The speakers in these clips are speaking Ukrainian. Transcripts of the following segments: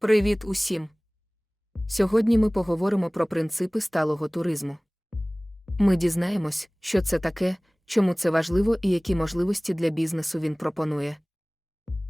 Привіт усім! Сьогодні ми поговоримо про принципи сталого туризму. Ми дізнаємось, що це таке, чому це важливо і які можливості для бізнесу він пропонує.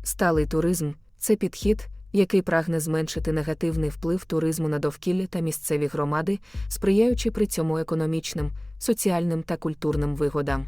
Сталий туризм це підхід, який прагне зменшити негативний вплив туризму на довкілля та місцеві громади, сприяючи при цьому економічним, соціальним та культурним вигодам.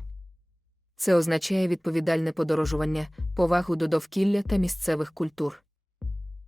Це означає відповідальне подорожування, повагу до довкілля та місцевих культур.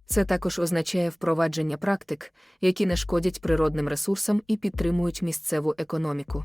Це також означає впровадження практик, які не шкодять природним ресурсам і підтримують місцеву економіку.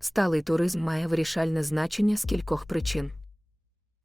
Сталий туризм має вирішальне значення з кількох причин.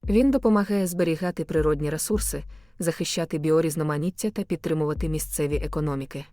Він допомагає зберігати природні ресурси, захищати біорізноманіття та підтримувати місцеві економіки.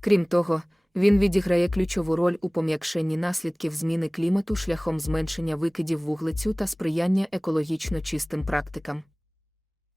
Крім того, він відіграє ключову роль у пом'якшенні наслідків зміни клімату шляхом зменшення викидів вуглецю та сприяння екологічно чистим практикам.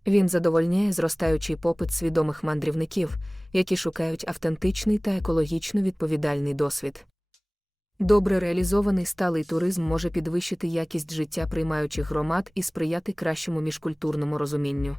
Він задовольняє зростаючий попит свідомих мандрівників, які шукають автентичний та екологічно відповідальний досвід. Добре реалізований сталий туризм може підвищити якість життя приймаючих громад і сприяти кращому міжкультурному розумінню.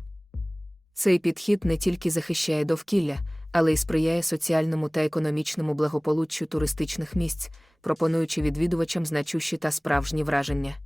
Цей підхід не тільки захищає довкілля, але й сприяє соціальному та економічному благополуччю туристичних місць, пропонуючи відвідувачам значущі та справжні враження.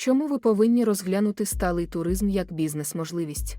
Чому ви повинні розглянути сталий туризм як бізнес-можливість?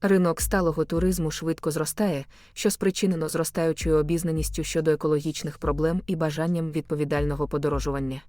Ринок сталого туризму швидко зростає, що спричинено зростаючою обізнаністю щодо екологічних проблем і бажанням відповідального подорожування.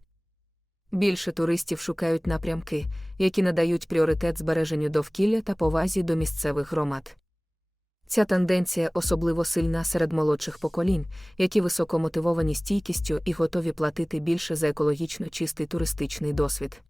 Більше туристів шукають напрямки, які надають пріоритет збереженню довкілля та повазі до місцевих громад. Ця тенденція особливо сильна серед молодших поколінь, які високо мотивовані стійкістю і готові платити більше за екологічно чистий туристичний досвід.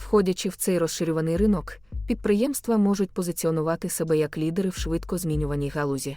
Входячи в цей розширюваний ринок, підприємства можуть позиціонувати себе як лідери в швидко змінюваній галузі.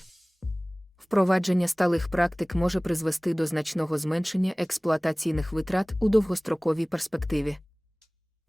Впровадження сталих практик може призвести до значного зменшення експлуатаційних витрат у довгостроковій перспективі.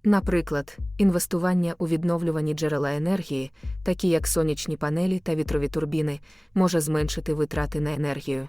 Наприклад, інвестування у відновлювані джерела енергії, такі як сонячні панелі та вітрові турбіни, може зменшити витрати на енергію.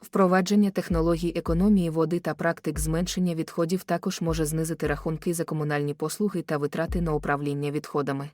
Впровадження технологій економії води та практик зменшення відходів також може знизити рахунки за комунальні послуги та витрати на управління відходами.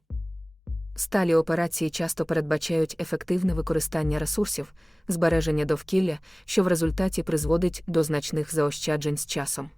Сталі операції часто передбачають ефективне використання ресурсів, збереження довкілля, що в результаті призводить до значних заощаджень з часом.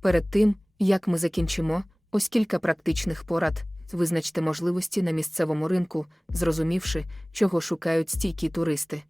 Перед тим, як ми закінчимо, ось кілька практичних порад, визначте можливості на місцевому ринку, зрозумівши, чого шукають стійкі туристи.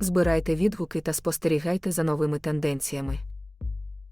Збирайте відгуки та спостерігайте за новими тенденціями.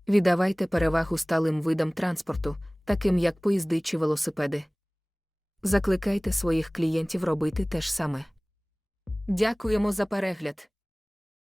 Віддавайте перевагу сталим видам транспорту, таким як поїзди чи велосипеди. Закликайте своїх клієнтів робити те ж саме. Дякуємо за перегляд.